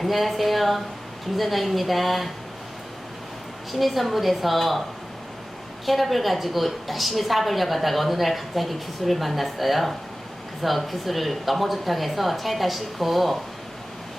안녕하세요. 김선영입니다. 신의 선물에서 캐럽을 가지고 열심히 사보려고 하다가 어느 날 갑자기 규수를 만났어요. 그래서 규수를 너무 좋다고 해서 차에다 싣고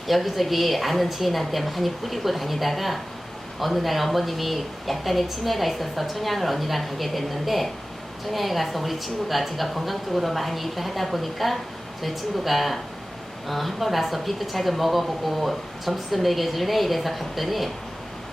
여기저기 아는 지인한테 많이 뿌리고 다니다가 어느 날 어머님이 약간의 치매가 있어서 천양을 언니랑 가게 됐는데 천양에 가서 우리 친구가 제가 건강 쪽으로 많이 일을 하다 보니까 저희 친구가 어, 한번 와서 비트차 좀 먹어보고 점수 좀 매겨줄래? 이래서 갔더니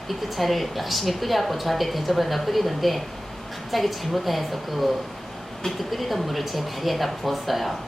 비트차를 열심히 끓여갖고 저한테 대접에다 끓이는데 갑자기 잘못해서 그 비트 끓이던 물을 제 다리에다 부었어요.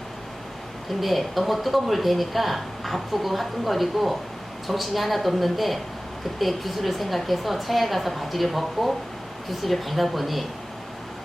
근데 너무 뜨거운 물 대니까 아프고 화끈거리고 정신이 하나도 없는데 그때 규수를 생각해서 차에 가서 바지를 벗고 규수를 발라보니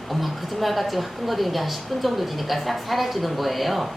엄마 거짓말같이 화끈거리는 게 한 10분 정도 지니까 싹 사라지는 거예요.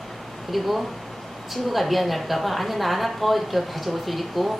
그리고 친구가 미안할까봐 아니 나 안 아파 이렇게 다시 옷을 입고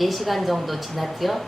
4시간 정도 지났죠.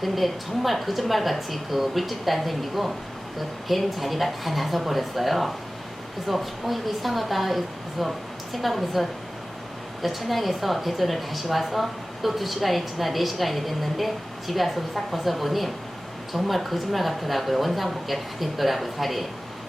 근데 정말 거짓말같이 그 물집도 안 생기고 그된 자리가 다 나서 버렸어요. 그래서 어 이거 이상하다. 그래서 생각하면서 그 천양에서 대전을 다시 와서 또 2시간이 지나 4시간이 됐는데 집에 와서 싹 벗어보니 정말 거짓말 같더라고요. 원상복귀가 다 됐더라고요, 살이.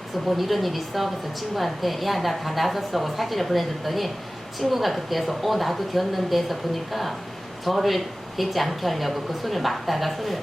그래서 뭔 이런 일 있어? 그래서 친구한테 야, 나 다 나섰어. 하고 사진을 보내줬더니 친구가 그때서 어, 나도 되었는데 해서 보니까 저를 되지 않게 하려고 그 손을 막다가 손을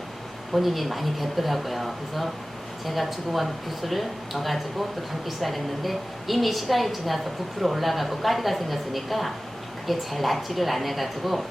본인이 많이 됐더라고요. 그래서 제가 주고원 규수를 넣어가지고 또 담기 시작했는데 이미 시간이 지나서 부풀어 올라가고 까리가 생겼으니까 그게 잘 낫지를 안 해가지고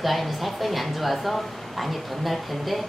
그 아이는 살성이 안 좋아서 많이 덧날 텐데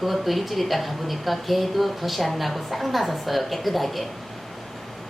그것도 일주일 있다 가보니까 걔도 덫이 안 나고 싹 나섰어요 깨끗하게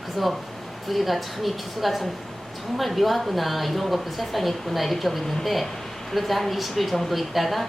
그래서 둘이가 참 이 기수가 참 정말 묘하구나 이런 것도 세상에 있구나 이렇게 하고 있는데 그러지 한 20일 정도 있다가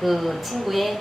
그 친구의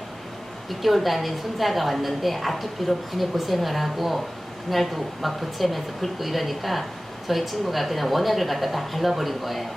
6개월 다닌 손자가 왔는데 아토피로 많이 고생을 하고 그날도 막 보채면서 긁고 이러니까 저희 친구가 그냥 원액을 갖다 다 발라버린 거예요.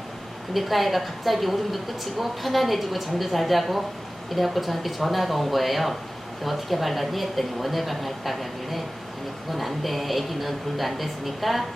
근데 그 아이가 갑자기 울음도 끝이고 편안해지고 잠도 잘 자고 이래갖고 저한테 전화가 온 거예요. 어떻게 발랐니? 했더니 원액을 발랐다고 하길래 아니 그건 안 돼. 애기는 불도 안 됐으니까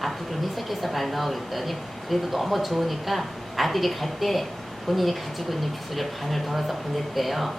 앞으로 는 희석해서 발라 그랬더니 그래도 너무 좋으니까 아들이 갈 때 본인이 가지고 있는 기술을 반을 덜어서 보냈대요.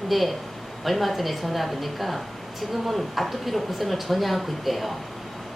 근데 얼마 전에 전화 보니까 지금은 아토피로 고생을 전혀 하고 있대요.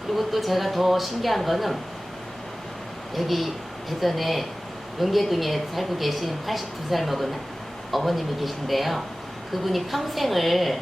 그리고 또 제가 더 신기한 거는 여기 대전에 용계동에 살고 계신 82살 먹은 어머님이 계신데요. 그분이 평생을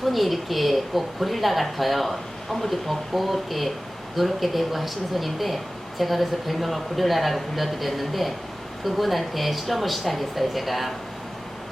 손이 이렇게 꼭 고릴라 같아요. 허물이 벗고 이렇게 노랗게 되고 하신 손인데 제가 그래서 별명을 고릴라라고 불러드렸는데 그분한테 실험을 시작했어요, 제가.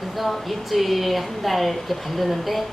그래서 일주일 한 달 이렇게 바르는데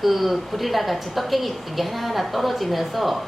그 고릴라 같이 떡갱이 같은 게 하나하나 떨어지면서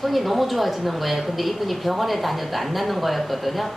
손이 너무 좋아지는 거예요. 근데 이분이 병원에 다녀도 안 나는 거였거든요.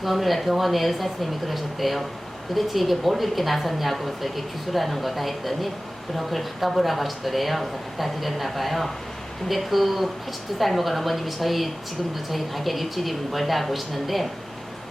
그 어느 날 병원에 의사 선생님이 그러셨대요. 도대체 이게 뭘 이렇게 나섰냐고 그래서 이렇게 규수라는 거다 했더니 그럼 그걸 바꿔보라고 하시더래요. 그래서 갖다 드렸나 봐요. 근데 그 82살 먹은 어머님이 저희 지금도 저희 가게 일주일이면 멀다 하고 오시는데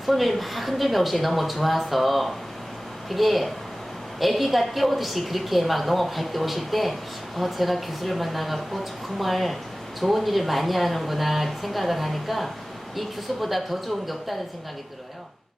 손을 막 흔들며 오시 너무 좋아서 그게 아기가 뛰어오듯이 그렇게 막 너무 밝게 오실 때 어, 제가 교수를 만나갖고 정말 좋은 일을 많이 하는구나 생각을 하니까 이 교수보다 더 좋은 게 없다는 생각이 들어요.